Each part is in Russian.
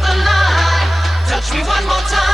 The line. Touch me one more time.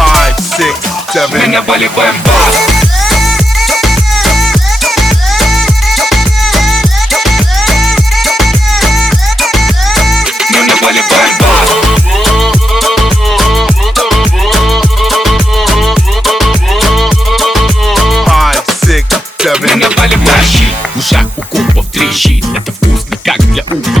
Щи В ушах у купов трещит Это вкусно, как для уха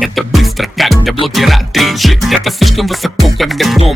Это быстро, как для блогера 3G Это слишком высоко,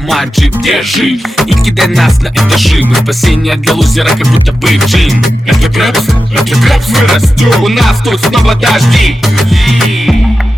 гнома джип Держи и кидай нас на этажи Мы спасение для лузера, как будто бы джин. Это крэпс, это крэпс, мы растем. У нас тут снова дожди.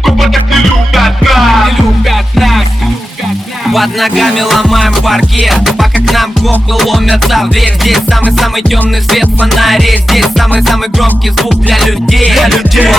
Купа так Не любят нас, не любят нас Под ногами ломаем паркет. Пока к нам копы ломятся в дверь Здесь самый-самый темный свет. Фонарей Здесь самый-самый громкий звук для людей,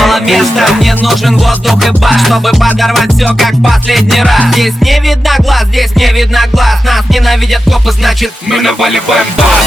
Мало места, мне нужен воздух и бас Чтобы подорвать все как последний раз. Здесь не видно глаз, здесь не видно глаз. Нас ненавидят копы, значит Мы наваливаем бас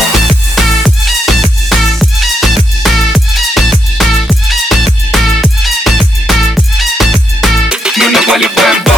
Мы наваливаем бас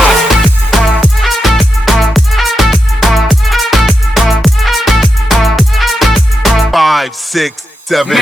five, six, seven.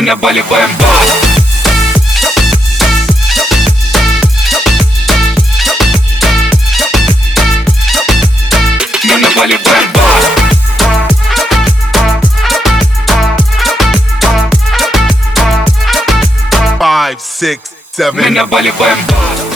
Five, six, seven. Меня болит бэмбас.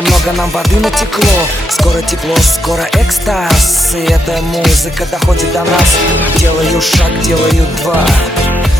Скоро много нам воды натекло. Скоро тепло, скоро экстаз. И эта музыка доходит до нас. Делаю шаг, делаю два.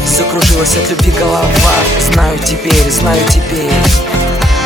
Закружилась от любви голова. Знаю теперь, знаю теперь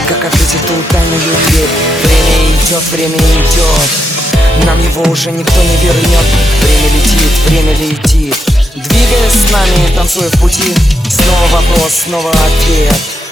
Как открыть эту тайную дверь. Время идет, время идет. Нам его уже никто не вернет. Время летит, время летит. Двигаясь с нами, танцуя в пути. Снова вопрос, снова ответ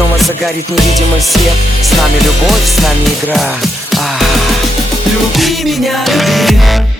Снова загорит невидимый свет. С нами любовь, с нами игра. А. Люби меня, люби Люби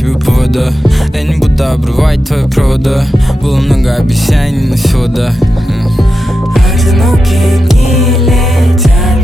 Тебе повода. Я не буду обрывать твои провода. Было много обещаний, но всего да. Одинокие дни летят,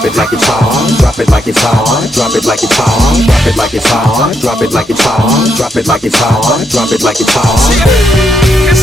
drop it like it's hot, drop it like it's hot, drop it like it's hot, drop it like it's hot, drop it like it's hot, drop it like it's hot, drop it like it's hot.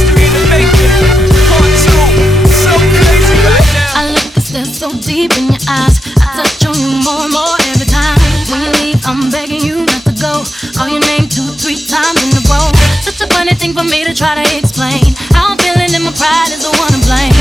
I look to stare so deep in your eyes. I touch on you more and more every time. When you leave, I'm begging you not to go. Call your name two, three times in a row. Such a funny thing for me to try to explain. How I'm feeling and my pride is the one to blame.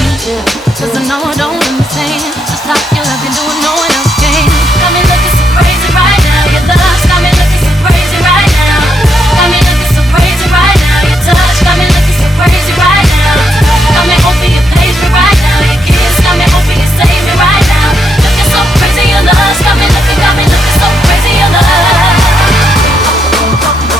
Cause I know I don't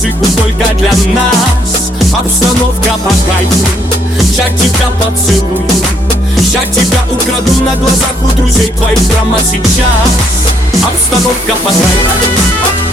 музыку только для нас. Обстановка по кайфу Я тебя поцелую. Я тебя украду на глазах у друзей твоих прямо сейчас. Обстановка по кайфу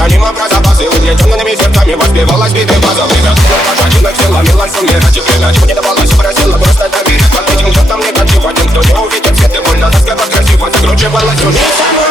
хранима про запасы Угнетенными сердцами воспевалась биты база Время, пожаденных силами, лансуме Ради время, чего не давалось, просила Просто доверие под этим чертом негатив Один, кто не увидит свет, и больно насколько красиво Закручивалась уже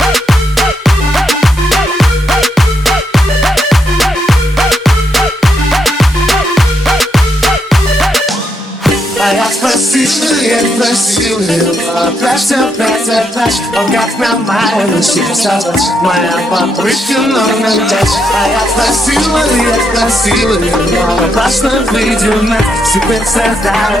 Я спросил, я просил его Опять, опять, опять Он как на мою сердце Моя попытка номер пять А я просил, я просил его Напрасно выйдем на Теперь страдаю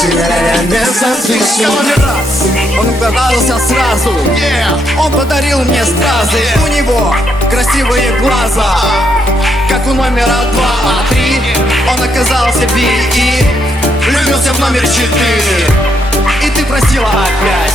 Тебя я не запишу Он угадался сразу Он подарил мне стразы У него красивые глаза Как у номера два А три. Он оказался би и Влюбился в номер четыре. И ты просила опять.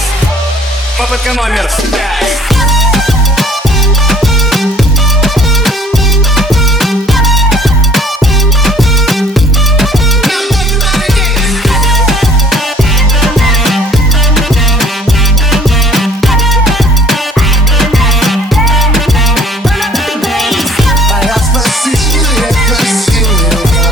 Попытка номер пять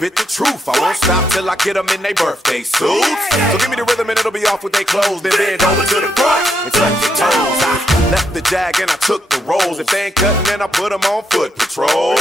spit the truth. I won't stop till I get them in their birthday suits. So give me the rhythm and it'll be off with their clothes. Then bend over to the front and touch your toes. I left the jag and I took the rolls. If they ain't cutting, then I put them on foot patrol.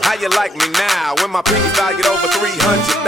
How you like me now? When my pinky's valued over 300,000.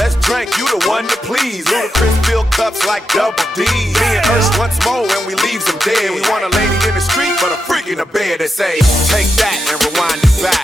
Let's drink, you the one to please. Ludacris fill cups like double D. Me and us once more when we leave them dead. We want a lady in the street, but a freak in a bed that say, Take that and rewind it back.